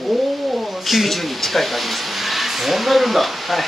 おお90に近い感じですそんないるんだ。ねはい。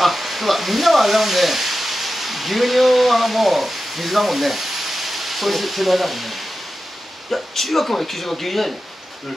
あそうだ。みんなはあれだもんね。牛乳はもう水だもんね。そういう世代だもんね。いや中学まで給食は牛乳ないのうん。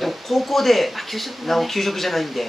でも高校であ給食だねなお給食じゃないんで。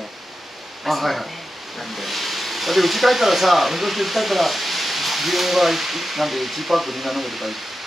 あはいはい。なんでだってうち帰ったらさ運動して帰ったら牛乳はいなんで1パックみんな飲むとか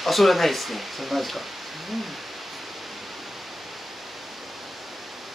あそれはないですね。それないですか？うん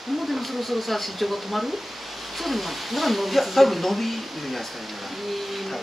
もうでもそろそろさ身長が止まる？そうでもない。まだ伸びいや多分伸びるんじゃないですかねまだいいね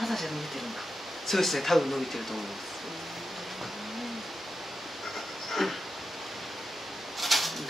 まだじゃ伸びてるんだそうですね多分伸びてると思います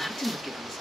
なんていうんだっけ？かなさ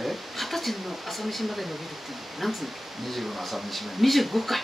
え二十歳の朝飯まで伸びるっていうのなんつうんだっ25の朝飯前け25回。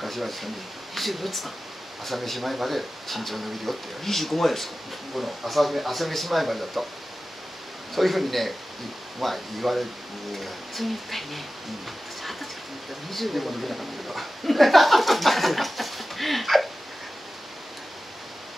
昔はですね25っつった。朝飯前まで身長伸びるよって25枚ですか？この朝め朝飯前までだとそういうふうにねいまあ言われる、そういう回ね。う私二十歳かと思ったら25ん、でも伸びなかったけど。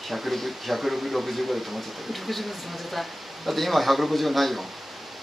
160 165で止まっちゃったけど。60まで止まっちゃった。だって今160ないよ。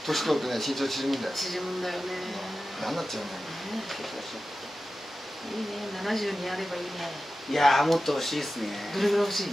年取るとね身長縮むんだよ。縮むんだよね。嫌になっちゃうねね。いいね。70にあればいいね。いやーもっと欲しいですね。どれぐらい欲しい？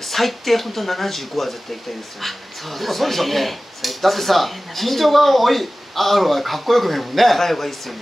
最低本当75は絶対行きたいですよね。そうでもそうですよね。だってさ身長が多いあるはかっこよく見えるもんね。高い方がいいですよね。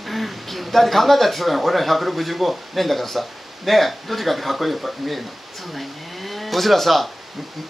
うんだって考えたってそうだよ。俺ら165年だからさ。ねどっちかってかっこいいやっぱ見えるの。そうだよね。そしたらさ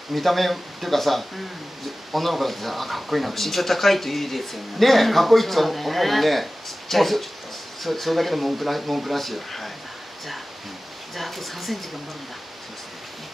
み見た目っていうかさう女の子だってさあかっこいいな。身長高いといいですよね。ねうんかっこいいと思うもんね。ちっちゃいそそそれだけで文句な文句なしよ。はい。じゃあじゃああと3センチ頑張るんだ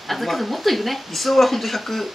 あだけどもっといるね。理想は本当180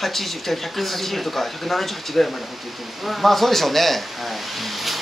180とか178ぐらいまで本当にいってまあそうでしょうね。はい